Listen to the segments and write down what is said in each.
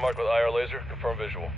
Marked with IR laser. Confirm visual.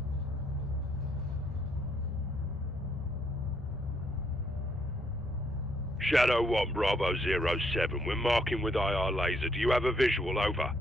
Shadow 1, Bravo 07. We're marking with IR laser. Do you have a visual? Over.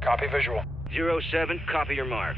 Copy visual. Zero 07, copy your mark.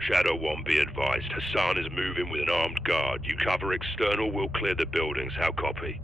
Shadow 1, be advised. Hassan is moving with an armed guard. You cover external, we'll clear the buildings. How copy?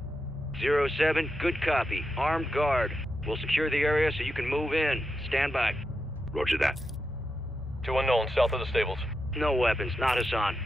Zero 07, good copy. Armed guard. We'll secure the area so you can move in. Stand by. Roger that. Two unknowns south of the stables. No weapons, not Hassan.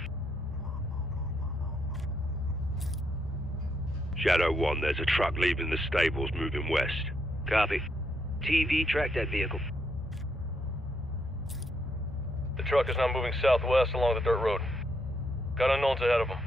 Shadow 1, there's a truck leaving the stables moving west. Copy. TV, track that vehicle. The truck is now moving southwest along the dirt road. Got unknowns ahead of them.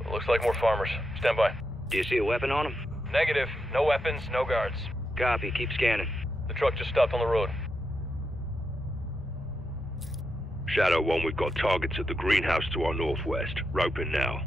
It looks like more farmers. Stand by. Do you see a weapon on them? Negative. No weapons, no guards. Copy, keep scanning. The truck just stopped on the road. Shadow 1, we've got targets at the greenhouse to our northwest. Roping now.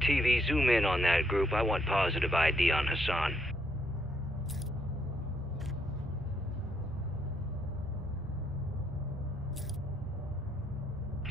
TV, zoom in on that group. I want positive ID on Hassan.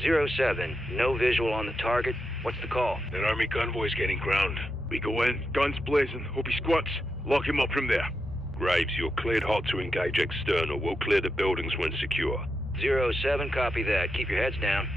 Zero 07, no visual on the target. What's the call? An army convoy's getting ground. We go in, guns blazing. Hope he squats. Lock him up from there. Graves, you're cleared hot to engage external. We'll clear the buildings when secure. Zero 07, copy that. Keep your heads down.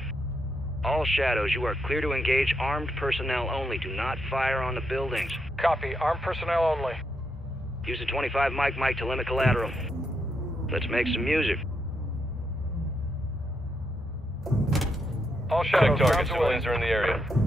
All shadows, you are clear to engage armed personnel only. Do not fire on the buildings. Copy. Armed personnel only. Use the 25 Mike Mike to limit collateral. Let's make some music. All Check shadows. target. rounds. Civilians are in the area.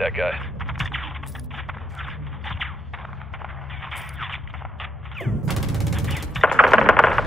That guy.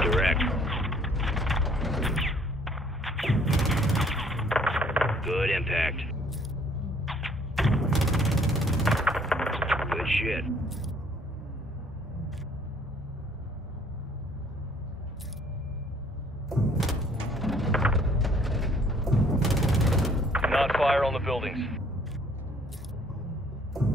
Direct. Good impact. Good shit. Not fire on the buildings.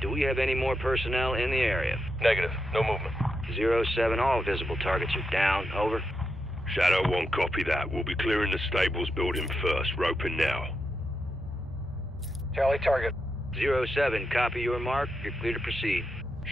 Do we have any more personnel in the area? Negative. No movement. Zero 07, all visible targets are down. Over. Shadow 1, copy that. We'll be clearing the stables building first. Roping now. Tally target. Zero 07, copy your mark. You're clear to proceed.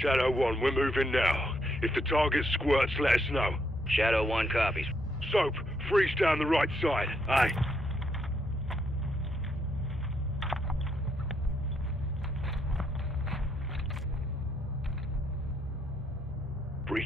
Shadow 1, we're moving now. If the target squirts, let us know. Shadow 1 copies. Soap, freeze down the right side. Aye.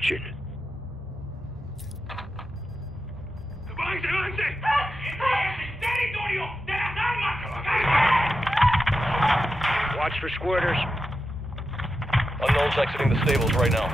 Breaching. Watch for squirters. Unknowns exiting the stables right now.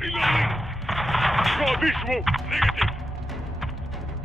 Reloading. Got visual. Negative.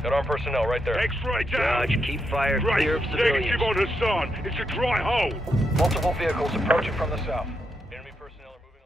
Got armed personnel right there. X-ray down. Dodge, keep fire Right. clear of civilians. Negative on Hassan. It's a dry hole. Multiple vehicles approaching from the south. Enemy personnel are moving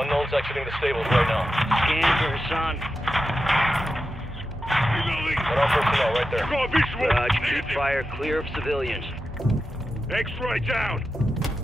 on the stable. Unknowns exiting the stables right now. Scan for Hassan. Reloading. Got armed personnel right there. Got visual. Dodge, keep fire clear of civilians. X-ray down.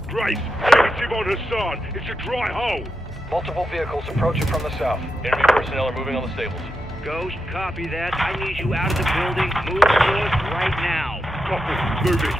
Graves, negative on Hassan. It's a dry hole. Multiple vehicles approaching from the south. Enemy personnel are moving on the stables. Ghost, copy that. I need you out of the building. Move north right now. Copy. Moving.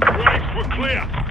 Graves, we're clear.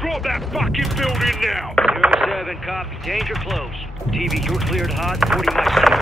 Drop that fucking building now. Zero 07, copy. Danger close. TV, you're cleared hot. 40 mics clear.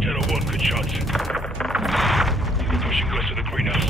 Shadow 1, good shots. Pushing west of the greenhouse.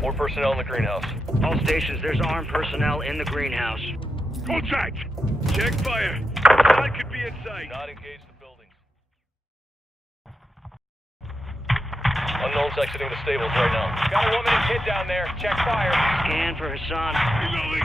More personnel in the greenhouse. All stations, there's armed personnel in the greenhouse. Contact! Check fire. Side could be inside. Not engage the buildings. Unknowns exiting the stables right now. Got a woman and kid down there. Check fire. Scan for Hassan. Reloading.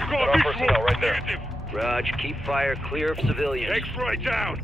You Got got our visual. personnel right there. Negative. Raj, keep fire clear of civilians. X-ray down.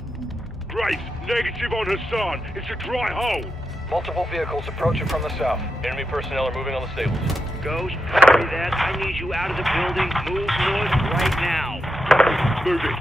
Graves, negative on Hassan. It's a dry hole. Multiple vehicles approaching from the south. Enemy personnel are moving on the stables. Ghost, copy that. I need you out of the building. Move north right now. Moving.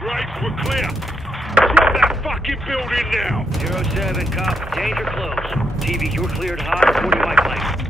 Graves, we're clear. Fucking building now. Zero 07, cop. Danger close. TV, you're cleared hot. 40 Mike Mike.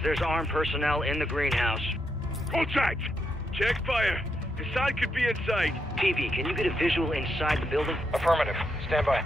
All stations, there's armed personnel in the greenhouse. Contact! Check fire. Hassan could be inside. TV, can you get a visual inside the building? Affirmative. Stand by.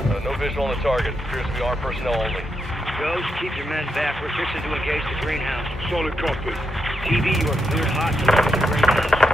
Uh, no visual on the target. Appears to be armed personnel only. Ghost, keep your men back. We're fixing to engage the greenhouse. Solid copy. TV, you are cleared hot to the greenhouse.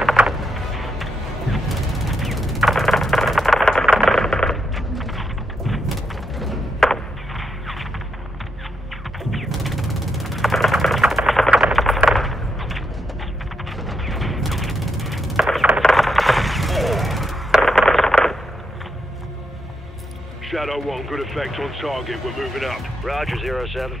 1, good effect on target. We're moving up. Roger, zero 07.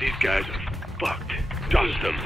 These guys are fucked. Dust them.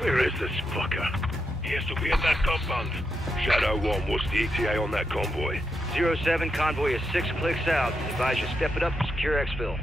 Where is this fucker? He has to be in that compound. Shadow 1, what's the ETA on that convoy? Zero 07, convoy is six clicks out. Advise you step it up and secure exfil.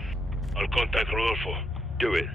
I'll contact Rodolfo. Do it.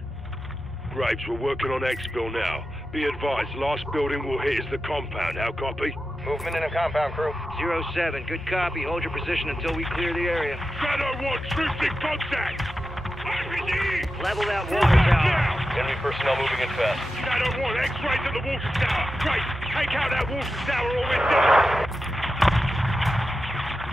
Graves, we're working on exfil now. Be advised, last building we'll hit is the compound. How copy? Movement in the compound crew. Zero 07, good copy. Hold your position until we clear the area. Shadow 1, troops in contact! RPG! Level that Move water tower. Enemy personnel moving in fast. Shadow 1, X-ray to the water tower! Graves, take out that water tower or we're done!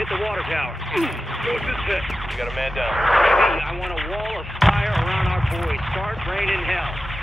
Hit the water tower. Yours is hit. You got a man down. Baby, I want a wall of fire around our boys. Start raining hell.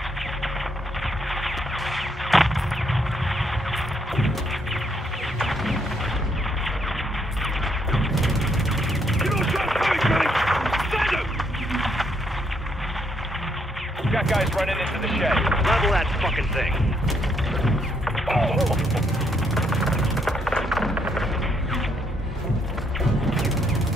The shed. Level that fucking thing.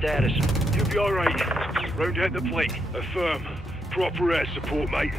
Status? You'll be alright. Round out the plate. Affirm. Proper air support, mate.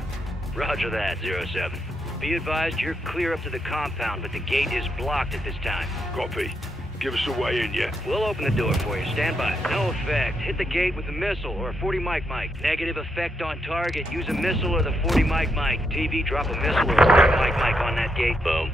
Roger that, Zero 07. Be advised you're clear up to the compound, but the gate is blocked at this time. Copy. Give us a way in, yeah? We'll open the door for you. Stand by. No effect. Hit the gate with a missile or a 40 Mike Mike. Negative effect on target. Use a missile or the 40 Mike Mike. TV, drop a missile or a 40 Mike Mike on that gate. Boom.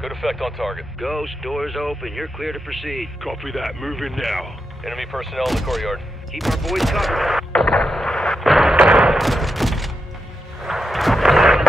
Good effect on target. Ghost, doors open. You're clear to proceed. Copy that. Move in now. Enemy personnel in the courtyard. Keep our boys covered.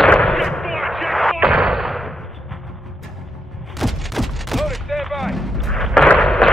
Check fire! Check fire! Loaded, stand by.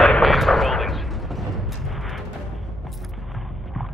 Engage the buildings.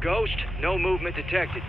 Ghost, no movement detected.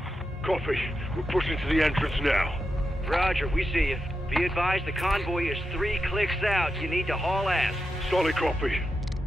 Copy. We're pushing to the entrance now. Roger, we see you. Be advised the convoy is three clicks out. You need to haul ass. Solid copy.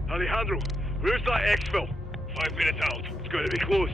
Alejandro, where's that exfil? Five minutes out. It's going to be close.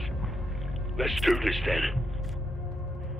Let's do this then.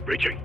Breaching.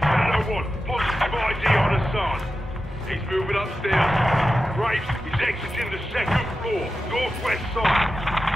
Shadow 1, positive ID on Hassan. He's moving upstairs. Graves, he's exiting the second floor, northwest side.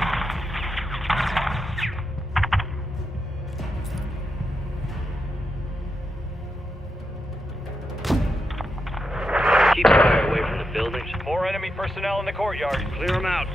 Personnel in the courtyard. Clear them out.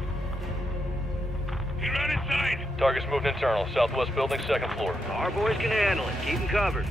He ran inside! Target's moved internal. Southwest building, second floor. Our boys can handle it. Keep them covered.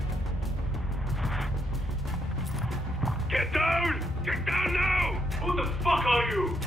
Get down! Get down now! Who the fuck are you?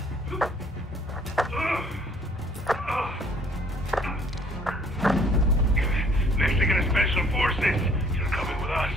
Mexican Special Forces, you're coming with us.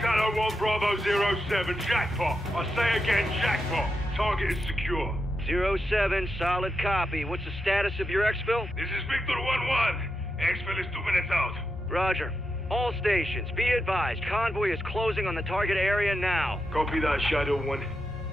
Shadow 1 Bravo 07, jackpot. I say again, jackpot. Target is secure. Zero 07, solid copy. What's the status of your exfil? This is Victor 1-1. Exfil is two minutes out. Roger. All stations, be advised. Convoy is closing on the target area now. Copy that, Shadow 1.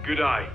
Good eye.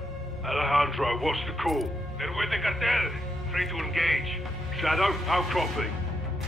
Alejandro, what's the call? They're with the cartel. Free to engage. Shadow, how copy?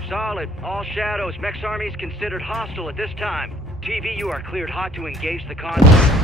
Solid. All shadows. Mex Army is considered hostile at this time. TV, you are cleared hot to engage the convoy.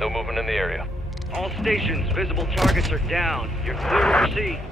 No movement in the area. All stations, visible targets are down. You're clear to proceed.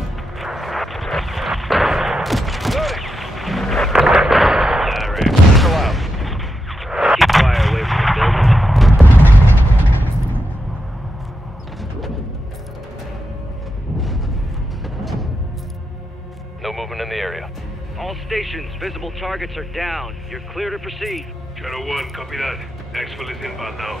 Targets are down. You're clear to proceed. Shadow 1, copy that. Exfil is inbound now.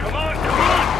Come on, come on!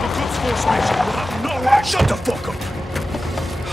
¡No, güey! ¡Shut the fuck up!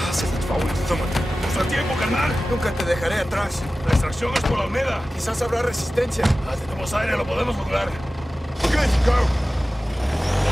Haces el favor, tómate. ¡Nuestro tiempo, carnal! Nunca te dejaré atrás. La extracción es por la Almeda. Quizás habrá resistencia. Ah, tenemos aire, lo podemos lograr. Good, go!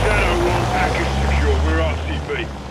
Shadow 1, package secure. We're RCB.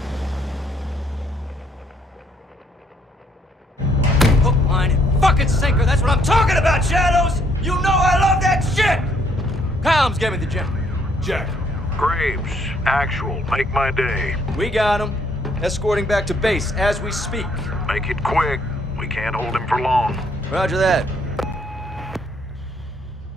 Shadows! You know I love that shit! Palms gave me the gem. Jack. Graves, actual, make my day. We got him. Escorting back to base as we speak. Make it quick. We can't hold him for long. Roger that.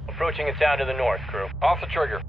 Approaching a town to the north, crew. Off the trigger.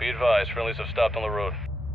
Be advised, friendlies have stopped on the road.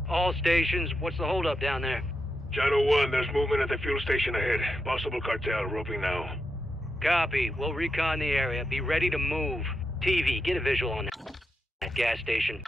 All stations, what's the holdup down there? Shadow 1, there's movement at the fuel station ahead. Possible cartel, roping now. Copy. We'll recon the area. Be ready to move. TV, get a visual on that, gas station.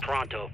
Pronto.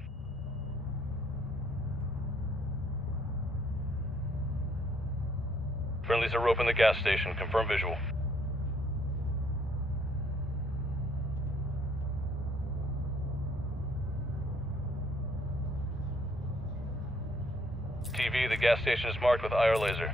Friendlies are roping the gas station. Confirm visual. TV, the gas station is marked with IR laser.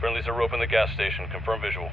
Friendlies are roping the gas station. Confirm visual.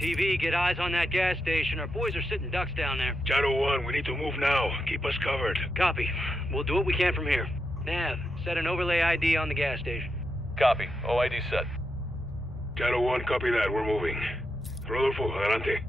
TV, get eyes on that gas station. Our boys are sitting ducks down there. Shadow 1, we need to move now. Keep us covered. Copy. We'll do what we can from here. Nav, set an overlay ID on the gas station. Copy. OID set. Shadow 1, copy that. We're moving. Rodolfo, adelante.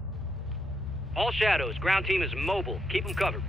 All shadows, ground team is mobile. Keep them covered.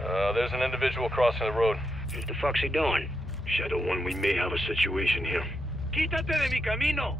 Uh, there's an individual crossing the road. What the fuck's he doing? Shadow 1, we may have a situation here. Quítate de mi camino.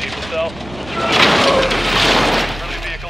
Vehicle south. Friendly vehicle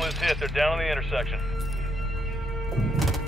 is hit. They're down on the intersection.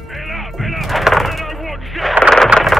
Bail out, bail out! Shadow 1, shit!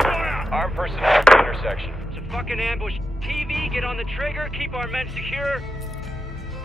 Fire! Armed personnel at the intersection. It's a fucking ambush. TV, get on the trigger, keep our men secure.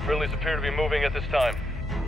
Friendlies appear to be moving at this time.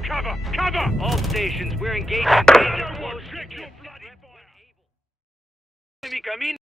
Cover, cover! All stations, we're engaging Shadow danger 1, close. check your bloody fire! Mi camino!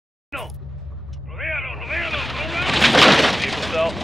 Rodéalo, rodéalo, rodéalo! Vehicle south.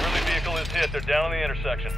Friendly vehicle is hit. They're down on the intersection.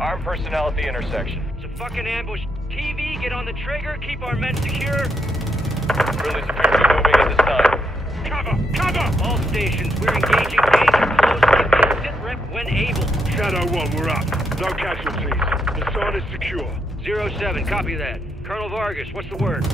Armed personnel at the intersection. It's a fucking ambush. TV, get on the trigger, keep our men secure. Friendlies appear to be moving at this time. Cover, cover! All stations, we're engaging danger close. Give me a sit rep when able. Shadow 1, we're up. No casualties. The sign is secure. Zero 07, copy that. Colonel Vargas, what's the word?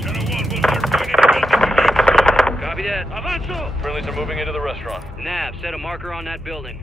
Shadow 1, we'll start finding the building behind Copy that. Avanzo! Friendlies are moving into the restaurant. Nav, set a marker on that building.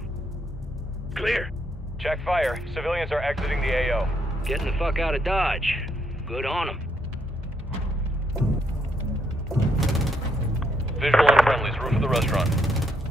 Clear. Check fire. Civilians are exiting the AO. Getting the fuck out of Dodge. Good on them. Visual on friendlies. Roof of the restaurant.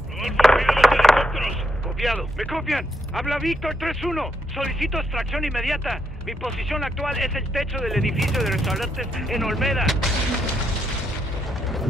Rodolfo, mira los helicópteros. Copiado. ¿Me copian? Habla Víctor 3-1. Solicito extracción inmediata. Mi posición actual es el techo del edificio de restaurantes en Olmeda.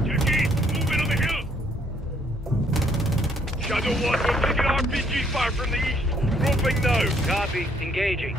Jackie, moving on the hill. Shadow 1, we're taking RPG fire from the east. Roping now. Copy. Engaging.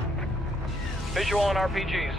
Visual on RPGs.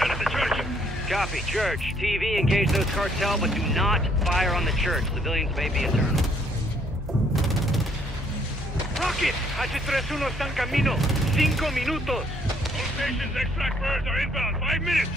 I'm the church. Copy. Church. TV, engage those cartel, but do not fire on the church. Civilians may be internal. Rocket! H31 está en camino. Cinco minutos. All stations, extract birds are inbound. Five minutes.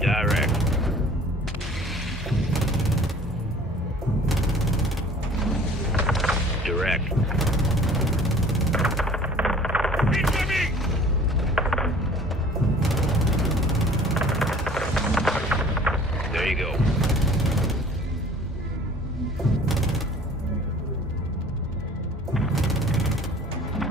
Direct. Direct.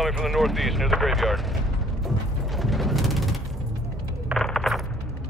Incoming from the northeast near the graveyard.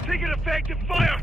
Taking effective fire!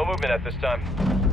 No movement at this time.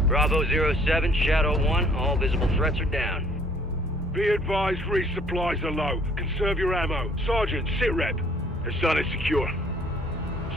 Bravo 07, Shadow 1, all visible threats are down. Be advised, resupplies are low. Conserve your ammo. Sergeant, sit rep. Hassan is secure.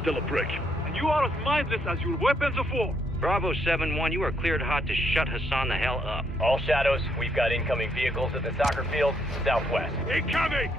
Still a brick. And you are as mindless as your weapons of war. Bravo 7-1, you are cleared hot to shut Hassan the hell up. All shadows. We've got incoming vehicles at the soccer field southwest. Incoming!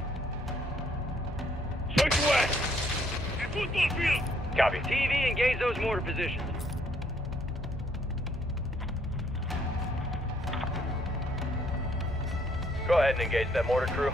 Southwest! The football field! Copy. TV, engage those mortar positions. Go ahead and engage that mortar crew.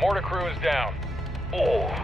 Mortar crew is down. Oh.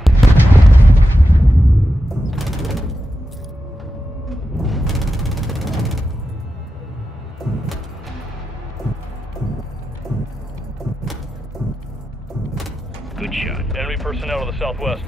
Good shot. Enemy personnel to the southwest.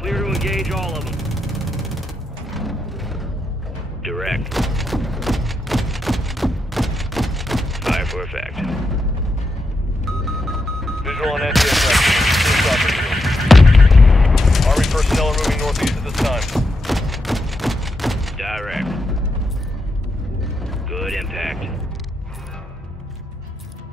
Clear to engage all of them. Direct.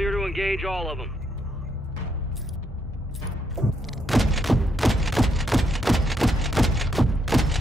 Clear to engage all of them.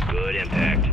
Good impact.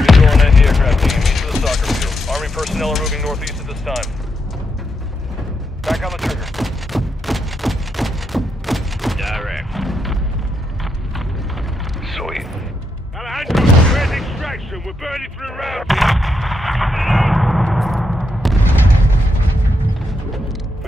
Visual on anti-aircraft team, east of the soccer field. Army personnel are moving northeast at this time. Back on the trigger. Direct. Sweet. Alejandro, where's extraction? We're burning through rounds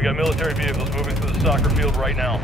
got military vehicles moving through the soccer field right now.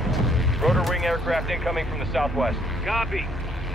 Rotor wing aircraft incoming from the southwest. Copy.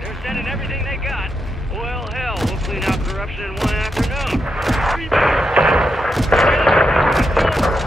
They're sending everything they got. Well, hell, we'll clean out corruption in one afternoon. Three minutes.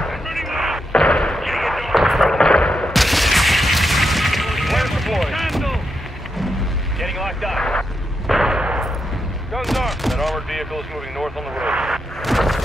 I'm running low. Getting it done. Flares deployed. Tango. Getting locked up. Guns armed. That armored vehicle is moving north on the road.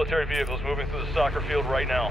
Military vehicles moving through the soccer field right now.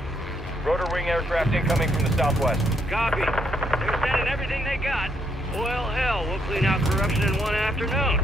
Rotor wing aircraft incoming from the southwest. Copy. They're sending everything they got. Well, hell, we'll clean out corruption in one afternoon.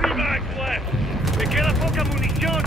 Three left. Me queda poca munición.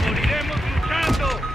Moriremos luchando.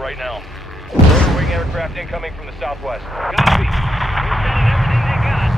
Right now. Rotor wing aircraft incoming from the southwest. Copy. They're sending everything they got.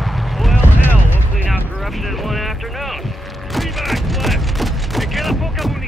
Well, hell, we'll clean out corruption in one afternoon. Three mags left. Me queda poca munición.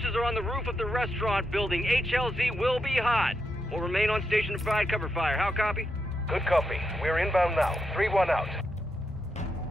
Forces are on the roof of the restaurant building. HLZ will be hot. We'll remain on station to provide cover fire. How copy? Good copy. We're inbound now. 3-1 out.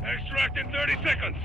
Extract in 30 seconds.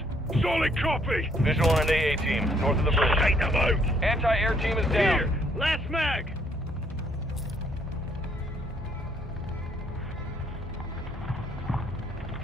Solid copy. Visual on an AA team north of the bridge. Shite them out. Anti-air team is Here. down. Last mag.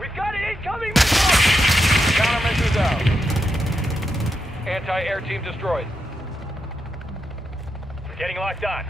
We've got an incoming missile! Countermeasures out. Anti-air team destroyed. We're getting locked on.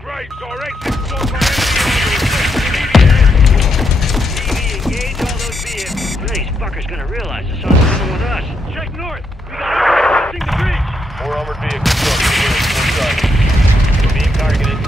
Graves, our exit blocked by enemy engage all those vehicles. These fuckers gonna realize the sun's coming with us. Check north. We got crossing the bridge. Four armored vehicles truck the north. We're being targeted.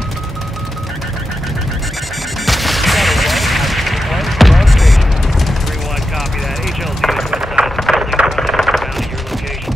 Copy that. HLZ is west side of the building. Friendly northbound to your location.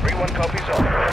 3-1 copies all.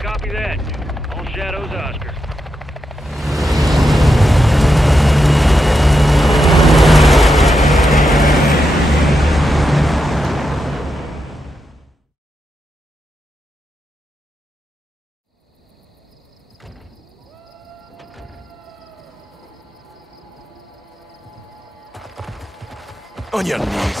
On your knees.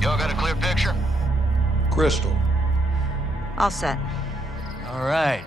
Y'all got a clear picture? Crystal. All set. All right.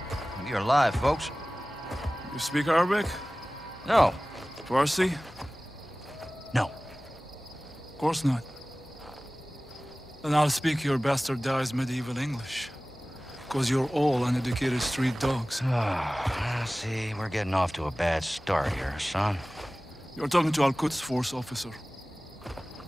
You're alive, folks. You speak Arabic? No. Farsi? No. Of course not. Then I'll speak your bastardized medieval English. Because you're all uneducated street dogs. Ah, see, we're getting off to a bad start here, son. You're talking to Al Quds Force officer.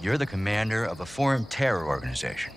You're the commander of a foreign terror organization.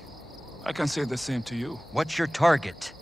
I can say the same to you. What's your target?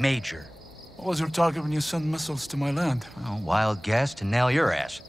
Major. What was your target when you sent missiles to my land? Oh, wild guess to nail your ass.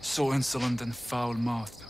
So insolent and foul-mouthed.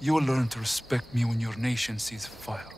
You will learn to respect me when your nation sees fire.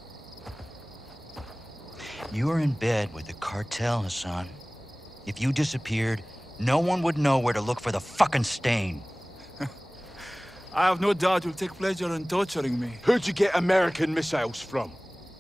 You are in bed with the cartel, Hassan. If you disappeared, no one would know where to look for the fucking stain. I have no doubt you'll take pleasure in torturing me. Who'd you get American missiles from?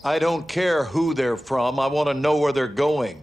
I don't care who they're from. I want to know where they're going.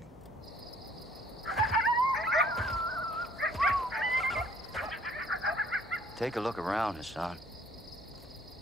Take a look around, Hassan.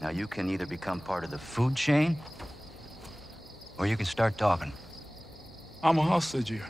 Now you can either become part of the food chain, or you can start talking. I'm a hostage here.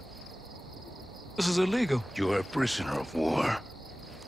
This is illegal. You're a prisoner of war.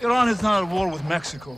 Iran is not at war with Mexico.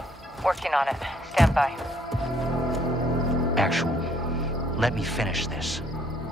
Working on it. Stand by. Actual. Let me finish this.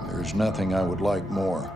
There's nothing I would like more.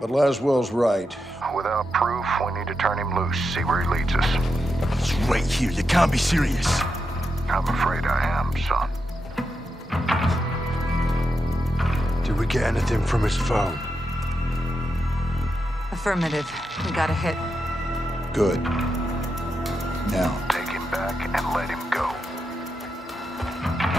But Laswell's right. Without proof, we need to turn him loose, see where he leads us. It's right here. You can't be serious. I'm afraid I am, son. Did we get anything from his phone? Affirmative. We got a hit. Good. Now, Take him back and let him go.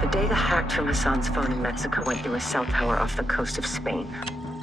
The data hacked from Hassan's phone in Mexico went through a cell tower off the coast of Spain.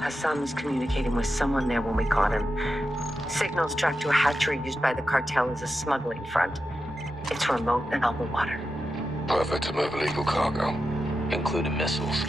Hassan was communicating with someone there when we caught him. Signals tracked to a hatchery used by the cartel as a smuggling front. It's remote and on the water. Perfect to move illegal cargo. Including missiles.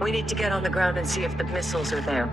We need to get on the ground and see if the missiles are there.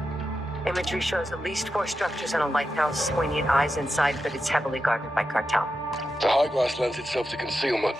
Imagery shows at least four structures and a lighthouse. We need eyes inside, but it's heavily guarded by cartel. The high glass lends itself to concealment.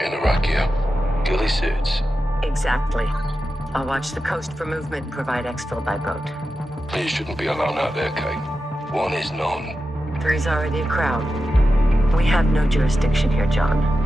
In Iraq, yeah. Ghillie suits. Exactly. I'll watch the coast for movement and provide exfil by boat. You shouldn't be alone out there, Kate. One is known. Three's already a crowd. We have no jurisdiction here, John.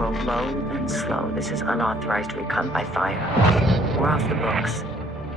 Roll low and slow. This is unauthorized recon by fire. We're off the books.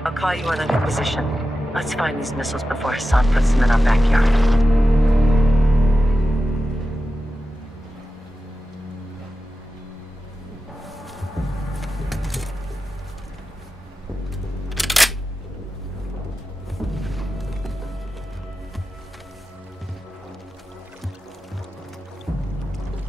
I'll call you on I'm in position. Let's find these missiles before Hassan puts them in our backyard.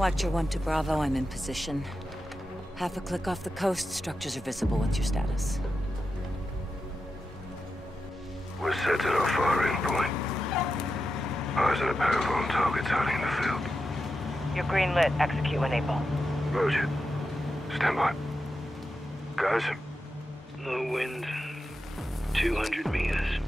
Watcher 1 to Bravo, I'm in position. Half a click off the coast, structures are visible. What's your status? We're set at our firing point. Eyes on a pair of armed targets hiding in the field. You're green lit. Execute when able. Roger. Stand by. Guys, Low wind. 200 meters.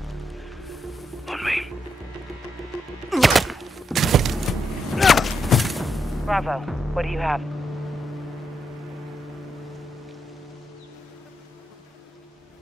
Bravo, what do you have?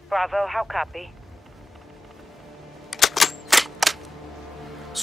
Bravo, how copy?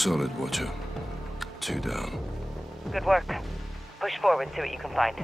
solid watcher. Two down. Good work. Push forward, see what you can find.